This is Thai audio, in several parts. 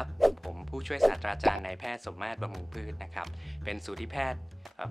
ครับ ผมผู้ช่วยศาสตราจารย์นายแพทย์สมมาตรบำรุงพืชนะครับ เป็นสูติแพทย์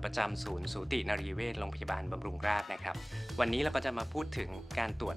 ประจำศูนย์สูตินรีเวชโรงพยาบาลบำรุงราษฎร์นะครับ วันนี้เราก็จะมาพูดถึงการตรวจ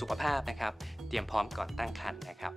สุขภาพนะครับ เตรียมพร้อมก่อนตั้งครรภ์นะครับ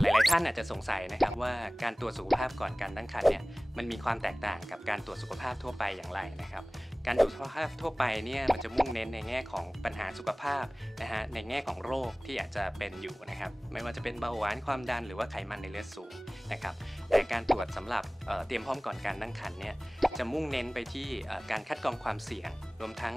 หลายๆท่านอาจจะสงสัยนะครับว่าการตรวจสุขภาพก่อนการตั้งครรภ์เนี่ยมันมีความแตกต่างกับการตรวจสุขภาพทั่วไปอย่างไรนะครับ การตรวจสุขภาพทั่วไปเนี่ยมันจะมุ่งเน้นในแง่ของปัญหาสุขภาพนะฮะในแง่ของโรคที่อาจจะเป็นอยู่นะครับไม่ว่าจะเป็นเบาหวานความดันหรือว่าไขมันในเลือดสูงนะครับแต่การตรวจสำหรับเตรียมพร้อมก่อนการตั้งครรภ์เนี่ยจะมุ่งเน้นไปที่การคัดกรองความเสี่ยง รวมทั้ง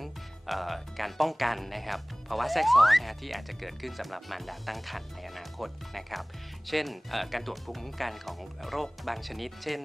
การป้องกันนะครับภาวะแทรกซ้อนนะฮะที่อาจจะเกิดขึ้นสำหรับมารดาตั้งครรภ์ในอนาคตนะครับ เช่นการตรวจภูมิคุ้มกันของโรคบางชนิด เช่น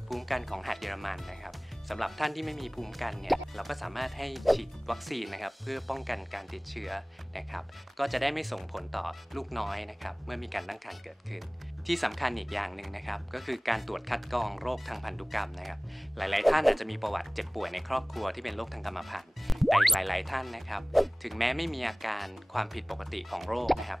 ภูมิคุ้มกันของหัดเยอรมันนะครับ สำหรับท่านที่ไม่มีภูมิคันเนี่ยเราก็สามารถให้ฉีดวัคซีนนะครับ เพื่อป้องกันการติดเชื้อนะครับ ก็จะได้ไม่ส่งผลต่อลูกน้อยนะครับ เมื่อมีการตั้งครรภ์เกิดขึ้น ที่สำคัญอีกอย่างหนึ่งนะครับ ก็คือการตรวจคัดกรองโรคทางพันธุกรรมนะครับ หลาย ๆ ท่านอาจจะมีประวัติเจ็บป่วยในครอบครัวที่เป็นโรคทางกรรมพันธุ์แต่อีกหลาย ๆ ท่านนะครับ ถึงแม้ไม่มีอาการความผิดปกติของโรคนะครับ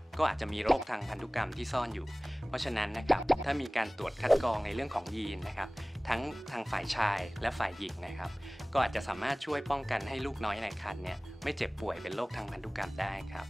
ก็อาจจะมีโรคทางพันธุกรรมที่ซ่อนอยู่ เพราะฉะนั้นนะครับ ถ้ามีการตรวจคัดกรองในเรื่องของยีนนะครับ ทั้งทางฝ่ายชายและฝ่ายหญิงนะครับ ก็อาจจะสามารถช่วยป้องกันให้ลูกน้อยในครรภ์เนี่ยไม่เจ็บป่วยเป็นโรคทางพันธุกรรมได้ครับ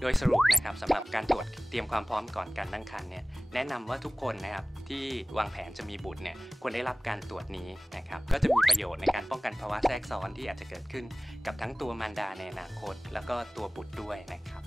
โดยสรุปนะครับสำหรับการตรวจเตรียมความพร้อมก่อนการตั้งครรภ์เนี่ยแนะนำว่าทุกคนนะครับที่วางแผนจะมีบุตรเนี่ยควรได้รับการตรวจนี้นะครับก็จะมีประโยชน์ในการป้องกันภาวะแทรกซ้อนที่อาจจะเกิดขึ้น กับทั้งตัวมารดาในอนาคต แล้วก็ตัวบุตรด้วยนะครับ